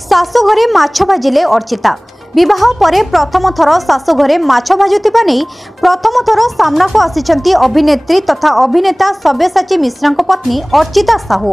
ଶାଶୁଘରେ ମାଛ ଭାଜିଲେ ଅର୍ଚ୍ଚିତା ବିବାହ ପରେ ପ୍ରଥମ ଥର ଶାଶୁଘରେ ମାଛ ଭାଜୁଥିବା ନେଇ ପ୍ରଥମ ଥର ସାମ୍ନାକୁ ଆସିଛନ୍ତି ଅଭିନେତ୍ରୀ ତଥା ଅଭିନେତା ସବ୍ୟସାଚୀ ମିଶ୍ରାଙ୍କ ପତ୍ନୀ ଅର୍ଚ୍ଚିତା ସାହୁ।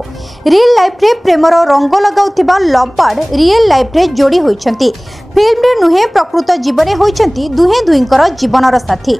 ରିଏଲ୍ ଲାଇଫ୍ରେ ପ୍ରେମର ରଙ୍ଗ ଲଗାଉଥିବା ଲଭ୍ ବାର୍ଡ ରିଏଲ୍ ଲାଇଫ୍ରେ ଯୋଡ଼ି ହୋଇଛନ୍ତି। ଫିଲ୍ମରେ ନୁହେଁ ପ୍ରକୃତ ଜୀବନରେ ହୋଇଛନ୍ତି ଦୁହେଁ ଦୁହିଁଙ୍କର ଜୀବନର ସାଥୀ।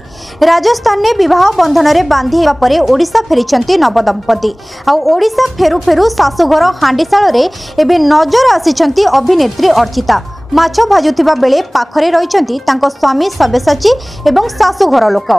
ରାଜସ୍ଥାନରେ ବିବାହ ବନ୍ଧନରେ ବାନ୍ଧି ହେବା ପରେ ଓଡ଼ିଶା ଫେରିଛନ୍ତି ନବଦମ୍ପତି। ଆଉ ଓଡ଼ିଶା ଫେରୁ ଫେରୁ ଶାଶୁଘର ହାଣ୍ଡିଶାଳରେ ଏବେ ନଜର ଆସିଛନ୍ତି ଅଭିନେତ୍ରୀ ଅର୍ଚ୍ଚିତା। ମାଛ ଭାଜୁଥିବା ବେଳେ ପାଖରେ ରହିଛନ୍ତି ତାଙ୍କ ସ୍ୱାମୀ ସବ୍ୟସାଚୀ ଏବଂ ଶାଶୁଘର ଲୋକ।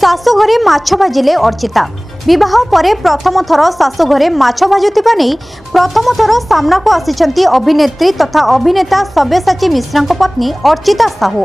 ଶାଶୁଘରେ ମାଛ ଭାଜିଲେ ଅର୍ଚ୍ଚିତା। ବିବାହ ପରେ ପ୍ରଥମ ଥର ଶାଶୁଘରେ ମାଛ ଭାଜୁଥିବା ନେଇ ପ୍ରଥମ ଥର ସାମ୍ନାକୁ ଆସିଛନ୍ତି ଅଭିନେତ୍ରୀ ତଥା ଅଭିନେତା ସବ୍ୟସାଚୀ ମିଶ୍ରାଙ୍କ ପତ୍ନୀ ଅର୍ଚ୍ଚିତା ସାହୁ।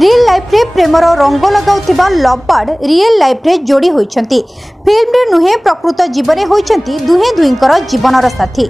ରିଏଲ୍ ଲାଇଫ୍ରେ ପ୍ରେମର ରଙ୍ଗ ଲଗାଉଥିବା ଲଭ୍ ବାର୍ଡ ରିଏଲ୍ ଲାଇଫ୍ରେ ଯୋଡ଼ି ହୋଇଛନ୍ତି। ଫିଲ୍ମରେ ନୁହେଁ ପ୍ରକୃତ ଜୀବନରେ ହୋଇଛନ୍ତି ଦୁହେଁ ଦୁହିଁଙ୍କର ଜୀବନର ସାଥୀ।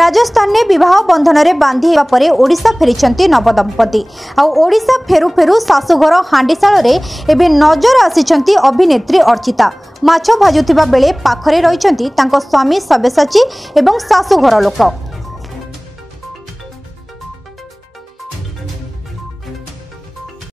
ରାଜସ୍ଥାନରେ ବିବାହ ବନ୍ଧନରେ ବାନ୍ଧି ହେବା ପରେ ଓଡ଼ିଶା ଫେରିଛନ୍ତି ନବଦମ୍ପତି। ଆଉ ଓଡ଼ିଶା ଫେରୁ ଫେରୁ ଶାଶୁଘର ହାଣ୍ଡିଶାଳରେ ଏବେ ନଜର ଆସିଛନ୍ତି ଅଭିନେତ୍ରୀ ଅର୍ଚ୍ଚିତା। ମାଛ ଭାଜୁଥିବା ବେଳେ ପାଖରେ ରହିଛନ୍ତି ତାଙ୍କ ସ୍ୱାମୀ ସବ୍ୟସାଚୀ ଏବଂ ଶାଶୁଘର ଲୋକ।